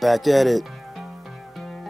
Back at it,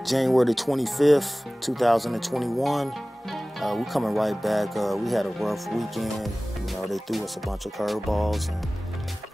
January the 25th, 2021. Uh, we coming right back. Uh, we had a rough weekend. You know, they threw us a bunch of curveballs, and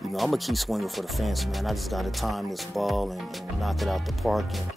you know, I'm gonna keep swinging for the fence, man. I just gotta time this ball and, and knock it out the park, and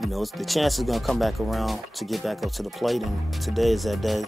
you know, the chance is gonna come back around to get back up to the plate, and today is that day.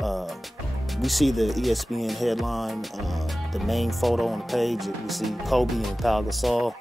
Uh, we see the ESPN headline, uh, the main photo on the page. We see Kobe and Pau Gasol.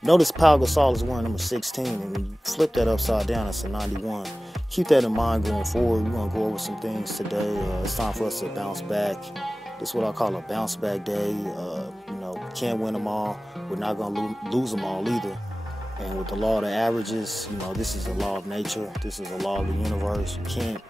Notice Pau Gasol is wearing number 16, and flip that upside down, it's a 91. Keep that in mind going forward. We're going to go over some things today. Uh, it's time for us to bounce back. This is what I call a bounce back day. Uh, you know, can't win them all. We're not going to lo- lose them all either. And with the law of the averages, you know, this is a law of nature. This is a law of the universe. You can't,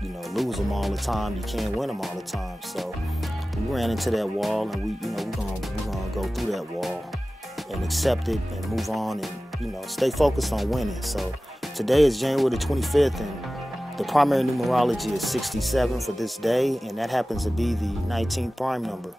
you know, lose them all the time. You can't win them all the time. So we ran into that wall, and we, you know, we're gonna we're gonna go through that wall and accept it and move on and you know stay focused on winning. So today is January the 25th and the primary numerology is 67 for this day and that happens to be the 19th prime number.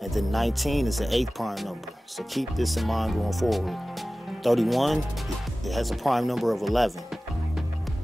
And then 19 is the 8th prime number. So keep this in mind going forward. 31 it has a prime number of 11.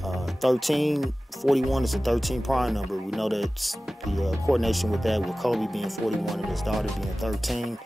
Uh, 13, 41 is a 13 prime number. We know that the uh, coordination with that, with Kobe being 41 and his daughter being 13.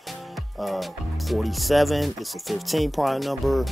Uh, 47 is the 15 prime number.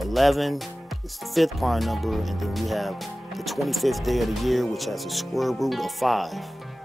11 is the fifth prime number. And then we have the 25th day of the year, which has a square root of 5.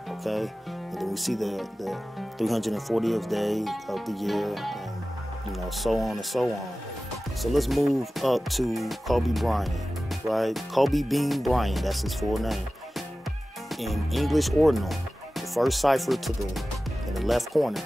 Okay? And then we see the, the 340th day of the year, and you know, so on and so on. So let's move up to Kobe Bryant, right? Kobe Bean Bryant, that's his full name. In English ordinal, the first cipher to the in the left corner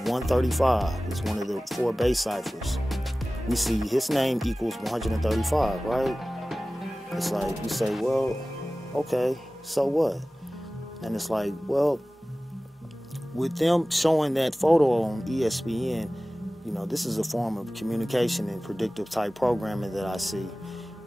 135 is one of the four base ciphers. We see his name equals 135, right? It's like you say, well, okay, so what? And it's like, well, with them showing that photo on ESPN, you know, this is a form of communication and predictive type programming that I see.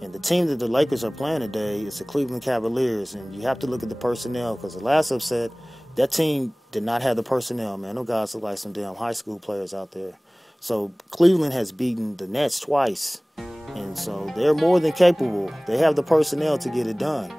And the team that the Lakers are playing today is the Cleveland Cavaliers, and you have to look at the personnel because the last upset that team did not have the personnel, man. No guys look like some damn high school players out there. So Cleveland has beaten the Nets twice. And so they're more than capable. They have the personnel to get it done.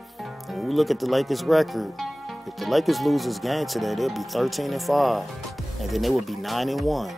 When we look at the Lakers record, if the Lakers lose this game today, they'll be 13 and 5. And then they would be 9 and 1.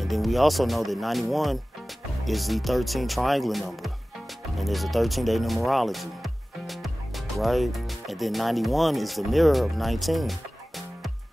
And then we also know that 91 is the 13 triangular number. And there's a 13 day numerology. Right? And then 91 is the mirror of 19.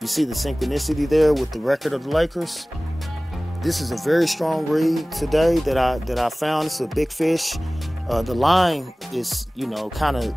You see the synchronicity there with the record of the Lakers. This is a very strong read today that I that I found. It's a big fish. Uh, the line is, you know, kind of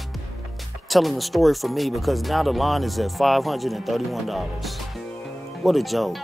telling the story for me because now the line is at $531. What a joke.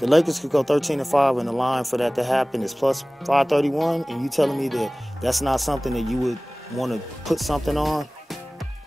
The Lakers could go 13 and 5 and the line for that to happen is plus 531 and you telling me that that's not something that you would want to put something on?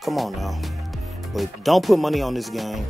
Come on now. But don't put money on this game.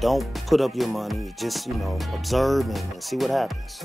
Don't put up your money. Just, you know, observe and, and see what happens.